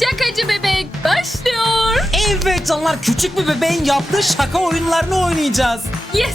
Şakacı bebek başlıyor. Evet canlar küçük bir bebeğin yaptığı şaka oyunlarını oynayacağız. Yes.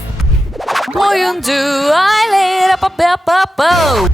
Oyuncu aile.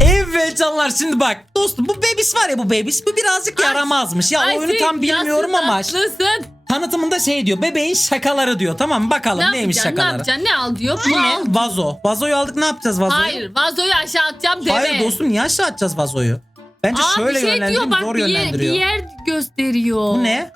Evet canlar şimdi bak dostum bu bebis var ya bu bebis bu birazcık yaramazmış. Ya Ay, oyunu tam bilmiyorum ama tatlısın. tanıtımında şey diyor bebeğin şakaları diyor. Tamam Ne bakalım neymiş yapacaksın? Ne şakaları. yapacaksın? Ne al diyor? Bu ne? Vazo. Vazoyu aldık ne yapacağız vazoyu? Hayır vazoyu aşağı atacağım deme. Hayır dostum niye aşağı atacağız vazoyu? Bence Aa, şöyle bir şey yönlendireyim diyor bak zor bir yer, bir yönlendiriyor. yer gösteriyor. Bu ne?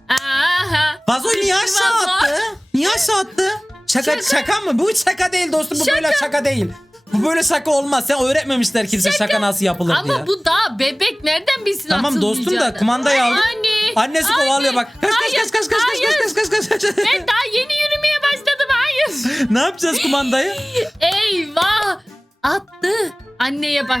Aha. Vazoyu niye Bitti aşağı vazo. attı? Niye aşağı attı? Şaka, Şaka. mı? Bu şaka değil dostum. Bu böyle şaka değil. Bu böyle şaka olmaz. Sen öğretmemişler kimse şaka, nasıl yapılır Ama diye. bu daha bebek nereden bilsin Tamam dostum da kumandayı aldık. Anne. Annesi anne, kovalıyor bak. Kaç kaç hayır, kaç kaç kaç hayır. kaç kaç kaç kaç kaç. Ben daha yeni yürümeye başladım hayır. ne yapacağız kumandayı? Eyvah. Attı. Anneye bak.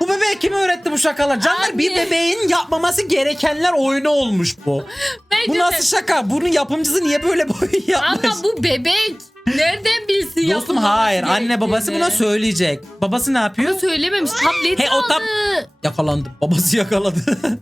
Bu bebeğe kim öğretti bu şakalar? Canlar bir Anne. bebeğin yapmaması gerekenler oyunu olmuş bu. Bence Bu de. nasıl şaka? Bunun yapımcısı niye böyle bir oyun yapmış? Ama bu bebek. Nereden bilsin Dostum hayır. Anne babası buna söyleyecek. Babası ne yapıyor? Söylememiş. Tableti He, o aldı. tab- Yakalandı. Babası yakaladı.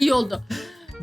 İyi oldu.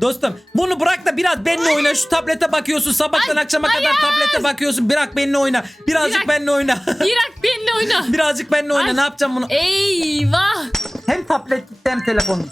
Dostum bunu bırak da biraz benimle oyna. Şu tablete bakıyorsun. Sabahtan akşama kadar tablete bakıyorsun. Bırak benimle oyna. Birazcık Bırak. benimle oyna. Bırak benimle oyna. Birazcık benimle oyna. Ay. Ne yapacağım bunu? Eyvah. Hem tablet gitti hem telefon.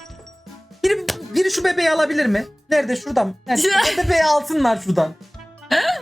Biri, biri şu bebeği alabilir mi? Nerede? Şuradan. Nerede? Bu bebeği alsınlar şuradan.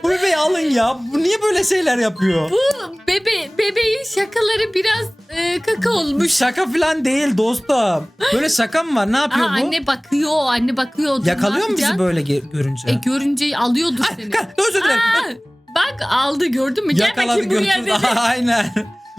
Bu bebeği alın ya. Bu niye böyle şeyler yapıyor? Bu bebe bebeğin şakaları biraz e, kaka olmuş. şaka falan değil dostum. Böyle şaka mı var? Ne yapıyor Aa, bu? anne bakıyor. Anne bakıyor. Dur, Yakalıyor ne mu bizi yapacaksın? böyle ge- görünce? E görünce alıyordur seni. Ka- Özür dilerim. Aa, bak aldı gördün mü? Gel Yakaladı bakayım buraya götürdü. dedi. Aynen.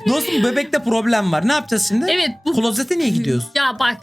Dostum bebekte problem var. Ne yapacağız şimdi? Evet bu. Klozete niye gidiyoruz? Ya bak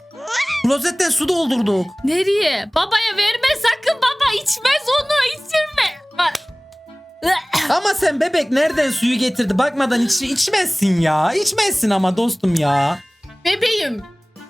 Klozetten su doldurduk. nereye? Babaya verme sakın baba içmez onu içirme. Ama sen bebek nereden suyu getirdi? Bakmadan iç, içmezsin ya. İçmezsin ama dostum ya. Bebeğim.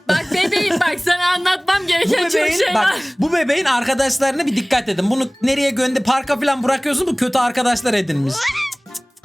Bak bebeğim bak sana anlatmam Bu gereken çok bebeğin şey bak var. bu bebeğin arkadaşlarına bir dikkat edin. Bunu nereye gönder parka falan bırakıyorsun bu kötü arkadaşlar edinmiş.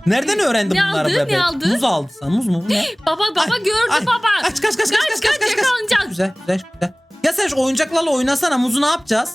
Nereden öğrendin Ne bunları aldı, bebek? ne aldı? Muz aldı sana. Muz mu bu ne? Baba baba Ay, gördü ay, baba. Kaç kaç kaç kaç kaç kaç kaç kaç. yakalanacağız. Güzel güzel güzel. Ya sen şu oyuncaklarla oynasana. Muzu ne yapacağız?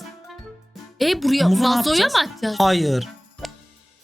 E buraya Muzu ne vazoya mı yapacağız? atacağız? Hayır.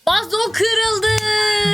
Vazo kırıldı.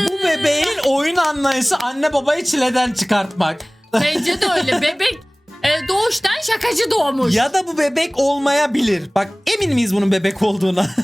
Bu bebeğin oyun anlayışı anne babayı çileden çıkartmak. Bence de öyle bebek e, doğuştan şakacı doğmuş. Ya da bu bebek olmayabilir. Bak emin miyiz bunun bebek olduğuna?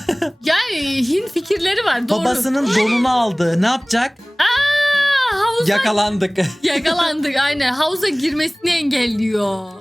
Yani Hint fikirleri var doğru. Babasının donunu aldı. Ne yapacak? Aa, havuza Yakalandık. yakalandık aynen. Havuza girmesini engelliyor.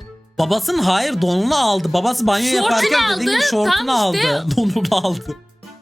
Babasının hayır donunu aldı. Babası banyo Şortunu yaparken dediğin gibi aldı, şortunu tam işte. aldı. Donunu aldı.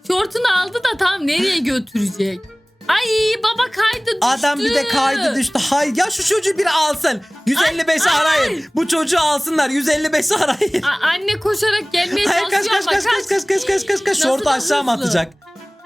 Şortunu aldı da tam nereye götürecek? Ay baba kaydı düştü. Adam bir de kaydı düştü. Hay ya şu çocuğu biri alsın. 155'i Ay, arayın. Bu çocuğu alsınlar. 155'i arayın. A- anne koşarak gelmeye Hayır kaç çalışıyor kaç ama kaç kaç kaç kaç kaç kaç kaç Nasıl şortu da aşağı mı hızlı? atacak?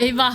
Eyvah.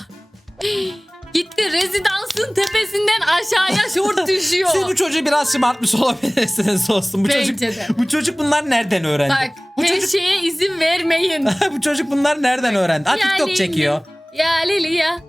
Gitti rezidansın tepesinden aşağıya şort düşüyor. Siz bu çocuğu biraz şımartmış olabilirsiniz dostum. Bu Bence çocuk de. bu çocuk bunlar nereden öğrendi? Bak bu her çocuk şeye izin vermeyin. bu çocuk bunlar nereden öğrendi? Ha Ya TikTok çekiyor. Ya Lili ya.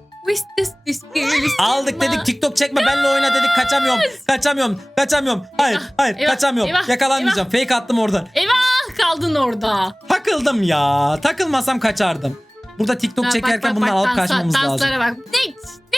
Aldık dedik TikTok çekme benle oyna dedik kaçamıyorum. Kaçamıyorum. Kaçamıyorum. Hayır Eyvah, hayır eyvah, kaçamıyorum. eyvah, Yakalanmayacağım. Fake attım oradan. Eyvah kaldın orada. Takıldım ya. Takılmasam kaçardım. Burada TikTok Bak, çekerken bak, bak, bunları bak, alıp dansa- kaçmamız lazım. Danslara bak.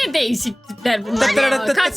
Ne, ne değişik tipler bunlar ya. Kaç.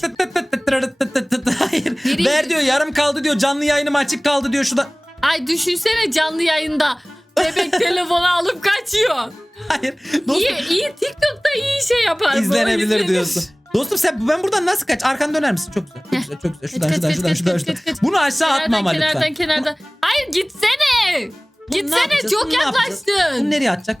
Hayır. Ver diyor yarım kaldı diyor. Canlı yayınım açık kaldı diyor. Şurada. Ay düşünsene canlı yayında. Bebek telefonu alıp kaçıyor. Hayır. Dostum İyi, iyi TikTok'ta iyi şey yapar. bu, izlenebilir izlenir. diyorsun. Dostum sen ben buradan nasıl kaç? Arkan döner misin? Çok güzel. Çok güzel. Çok güzel. Şuradan Kaç, şuradan kaç, şuradan kaç, şuradan. kaç, şuradan. kaç, kaç. Bunu aşağı atma ama kenardan lütfen. kenardan. Hayır gitsene. Bunu ne Gitsene yapacağız? çok Bunu ne yapacağız? Bunu yaklaştın. nereye atacak?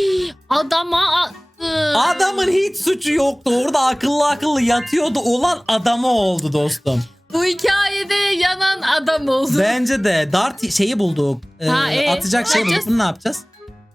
Adama attı. Adamın hiç suçu yoktu. Orada akıllı akıllı yatıyordu. Olan adamı oldu dostum. Bu hikayede yanan adam oldu. Bence de dart şeyi bulduk. Ee, Ha, e, atacak şey bulduk. yapacağız? Bunu ne yapacağız?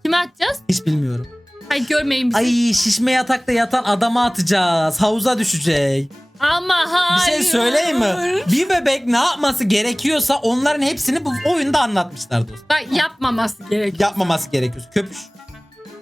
Kime atacağız? Hiç bilmiyorum. Ay görmeyin bizi. Ay şişme yatakta yatan adama atacağız. Havuza düşecek. Ama Bir hayır. şey söyleyeyim mi? Bir bebek ne yapması gerekiyorsa onların hepsini bu oyunda anlatmışlar dostum. Bak yapmaması gerek. Yapmaması gerekiyor. Köpüş.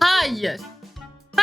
Hayır.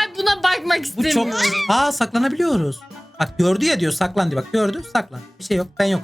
Hayır buna bakmak Bu çok... Aa saklanabiliyoruz. Bak gördü ya diyor saklan diyor. Bak gördü saklan. Bir şey yok ben yok.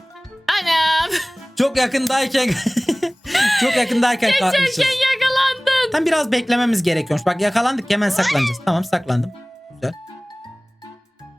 Anam. Çok yakındayken çok yakındayken kalkmışız. Geçerken yakalandı. Tam biraz beklememiz gerekiyormuş. Bak yakalandık hemen saklanacağız. Tamam saklandım.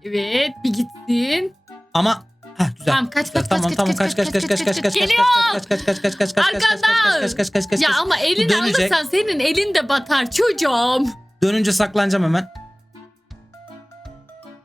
Evet bir gitsin. Ama Hah, güzel. Tamam, kaç, Güzel. kaç, tamam kaç, tamam kaç, kaç kaç kaç kaç kaç kaç kaç Geliyor. kaç kaç kaç kaç kaç kaç kaç kaç Arkadan. kaç kaç kaç kaç Ya kaç ama elini dönecek. alırsan senin elin de batar çocuğum. Dönünce saklanacağım hemen.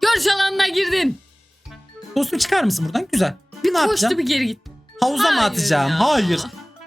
Görüş alanına girdin. Dostum çıkar mısın buradan? Güzel. Bir ne yapacağım? koştu bir geri git. Havuza mı Hayır atacağım? ya. Hayır.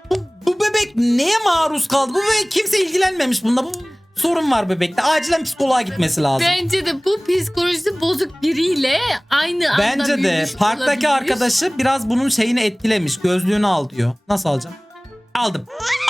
Bu, bu bebek neye maruz kaldı? Bu bebek kimse ilgilenmemiş bunda. Bu sorun var bebekte. Acilen psikoloğa gitmesi lazım. Bence de bu psikolojisi bozuk biriyle aynı anda Bence de büyümüş parktaki olabilir. arkadaşı biraz bunun şeyini etkilemiş. Gözlüğünü al diyor. Nasıl alacağım? Aldım.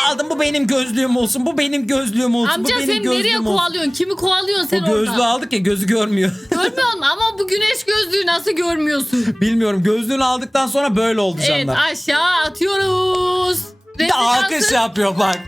Aldım bu benim gözlüğüm olsun. Bu benim gözlüğüm olsun. Amca bu benim sen nereye olsun. kovalıyorsun? Kimi kovalıyorsun sen O gözlüğü orada? aldık ya gözü görmüyor. Görmüyorsun ama bu güneş gözlüğü nasıl görmüyorsun? Bilmiyorum gözlüğünü aldıktan sonra böyle oldu evet canlar. aşağı atıyoruz. Bir de alkış yapıyor bak.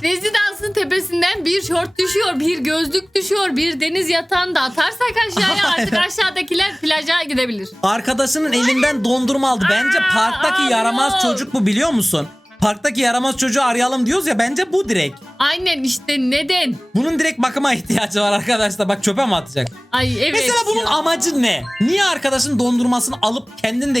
rezidansın tepesinden bir şort düşüyor, bir gözlük düşüyor, bir deniz yatağında atarsak aşağıya artık aşağıdakiler plaja gidebilir. Arkadaşının elinden dondurma aldı. Bence Aa, parktaki aa, yaramaz çocuk bu biliyor musun? Parktaki yaramaz çocuğu arayalım diyoruz ya bence bu direkt. Aynen işte neden? Bunun direkt bakıma ihtiyacı var arkadaşlar. Bak çöpe mi atacak? Ay evet. Mesela bunun ya. amacı ne? Niye arkadaşın dondurmasını alıp kendin de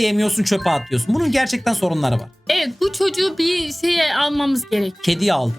yemiyorsun çöpe atıyorsun? Bunun gerçekten sorunları var. Evet bu çocuğu bir şeye almamız gerek. Kediyi aldı.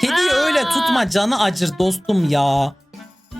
Kediyi Aa. öyle tutma canı acır dostum ya.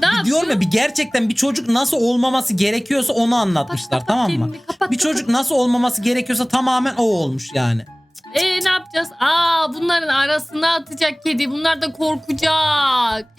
Ne yapıyor? Diyorum ya bir gerçekten bir çocuk nasıl olmaması gerekiyorsa onu anlatmışlar Kapat, kapat tamam mı? kendini, kapat, Bir kapat. çocuk nasıl olmaması gerekiyorsa tamamen o olmuş yani. Ee ne yapacağız? Aa bunların arasına atacak kedi. Bunlar da korkacak.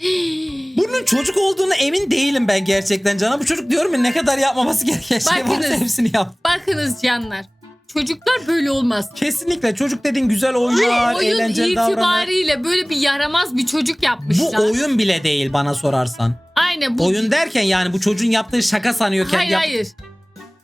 Bunun çocuk olduğunu emin değilim ben gerçekten cana. Bu çocuk diyorum ya ne kadar yapmaması gereken şey varsa Bakınız. hepsini yap. Bakınız canlar. Çocuklar böyle olmaz. Kesinlikle çocuk dediğin güzel oynar, oyun eğlenceli davranır. itibariyle böyle bir yaramaz bir çocuk Bu yapmışlar. oyun bile değil bana sorarsan. Aynen bu. Oyun derken yani bu çocuğun yaptığı şaka sanıyor. Kendi, hayır yap- hayır.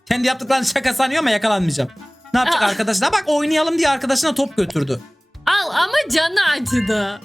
kendi yaptıklarını şaka sanıyor ama yakalanmayacağım. Ne yapacak Aa. arkadaşlar? Bak oynayalım diye arkadaşına top götürdü. Al ama canı acıdı.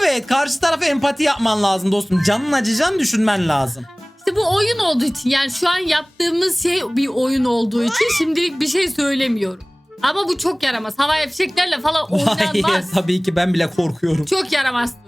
Evet karşı tarafa empati yapman lazım dostum. Canın acıyacağını düşünmen lazım. İşte bu oyun olduğu için yani şu an yaptığımız şey bir oyun olduğu için şimdilik bir şey söylemiyorum. Ama bu çok yaramaz. Havai fişeklerle falan Hayır oynanmaz. tabii ki ben bile korkuyorum. çok yaramazsın.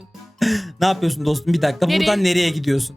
Ne yapıyorsun dostum bir dakika Nereye? buradan nereye gidiyorsun?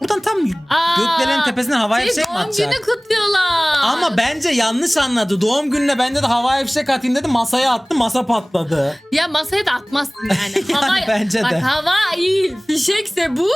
Buradan tam Aa, gökdelenin tepesinden havai şey, fişek mi doğum atacak? günü kutluyorlar. Ama bence yanlış anladı. Doğum gününe bende de havai fişek atayım dedi masaya attı masa patladı. Ya masaya da atmazsın yani. Yani hava, bence bak, de. hava iyi. Fişekse bu.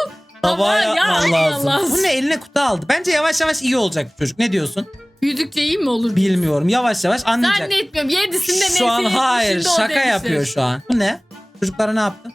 Havaya Havaya atman lazım. Bu ne eline kutu aldı. Bence yavaş yavaş iyi olacak çocuk. Ne diyorsun? Büyüdükçe iyi mi olur? Bilmiyorum. Yavaş yavaş anlayacak. Zannetmiyorum. Yedisinde Şu an hayır şaka yapıyor şu an. Bu ne? Çocuklara ne yaptın?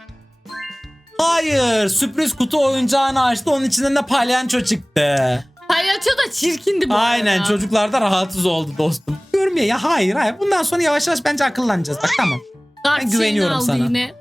Hayır sürpriz kutu oyuncağını açtı onun içinden de palyanço çıktı. Palyaço da çirkindi bu Aynen arada. çocuklar da rahatsız oldu dostum. Görmüyor ya hayır hayır bundan sonra yavaş yavaş bence akıllanacağız bak tamam. Dart ben şeyini güveniyorum aldı sana. Yine.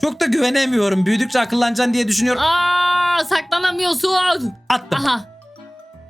Çok da güvenemiyorum büyüdükçe akıllanacaksın diye düşünüyorum. Aa saklanamıyorsun. Attım. Aha.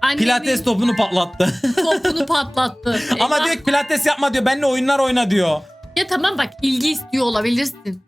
Annenin Pilates topunu patlattı. topunu patlattı. Ama Eyvah. diyor ki pilates yapma diyor benimle oyunlar oyna diyor. Ya tamam bak ilgi istiyor olabilirsin.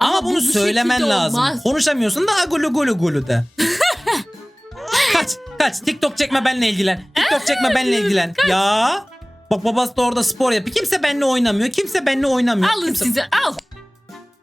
Ama, bu bunu bu söylemen şekilde lazım. olmaz. Konuşamıyorsun da agulu gulu gulu de. kaç kaç TikTok çekme benimle ilgilen. TikTok çekme benimle ilgilen. Ya. Bak babası da orada spor yapıyor. Kimse benimle oynamıyor. Kimse benimle oynamıyor. Alın Kimse... size al.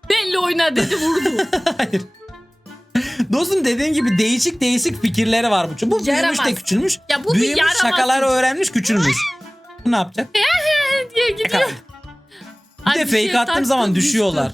Belli oyna dedi vurdu. Hayır. Dostum dediğin gibi değişik değişik fikirleri var bu. Bu büyümüş de Yaramaz. küçülmüş. Ya bu bir büyümüş yaramaz şakaları çocuk. öğrenmiş küçülmüş. Bu ne yapacak? diye gidiyor. Bir Ay, de şey fake attığım taktım, zaman düştü. düşüyorlar.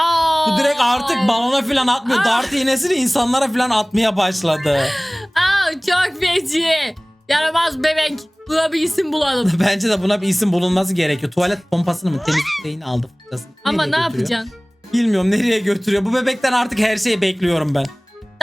Aa. Bu direkt artık balona falan atmıyor. Aa. Dart iğnesini insanlara falan atmaya başladı. Aa çok feci. Yaramaz bebek. Buna bir isim bulalım. Bence de buna bir isim bulunması gerekiyor. Tuvalet pompasını mı temizlik şeyini aldı fırçasını. Ama Nereye ne götürüyor? yapacaksın? Bilmiyorum nereye götürüyor. Bu bebekten artık her şeyi bekliyorum ben.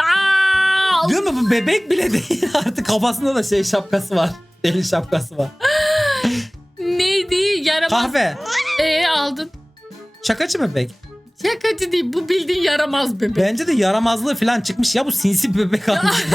Aa! Diyor mu bu bebek bile değil artık kafasında da şey şapkası var. Deli şapkası var. Neydi? Yaramaz. Kahve. Ee aldın. Şakacı bebek. Şakacı değil. Bu bildiğin yaramaz bebek. Bence de yaramazlığı falan çıkmış. Ya bu sinsi bebek almış.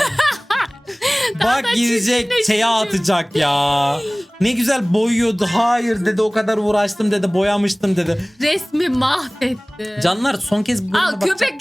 Bak da gidecek şeye atacak ya. Ne güzel boyuyordu. Hayır dedi o kadar uğraştım dedi. Boyamıştım dedi. Resmi mahvetti. Canlar son kez bu Al köpek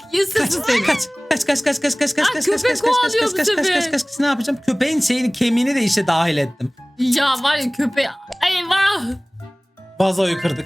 Kaç kaç kaç kaç kaç kaç kaç kaç kaç kaç kaç kaç kaç kaç kaç kaç kaç kaç ne yapacağım? Köpeğin şeyini kemiğini de işe dahil ettim. Ya var ya köpeği. Eyvah. Vazoyu kırdık.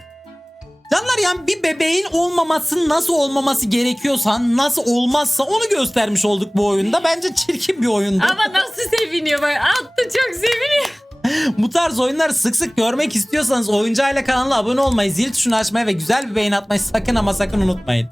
Canlar yani bir bebeğin olmaması nasıl olmaması gerekiyorsa nasıl olmazsa onu göstermiş olduk bu oyunda. Bence çirkin bir oyundu. Ama nasıl seviniyor bak. Attı çok seviniyor. Bu tarz oyunları sık sık görmek istiyorsanız Oyuncu Aile kanalına abone olmayı, zil tuşunu açmayı ve güzel bir beğeni atmayı sakın ama sakın unutmayın.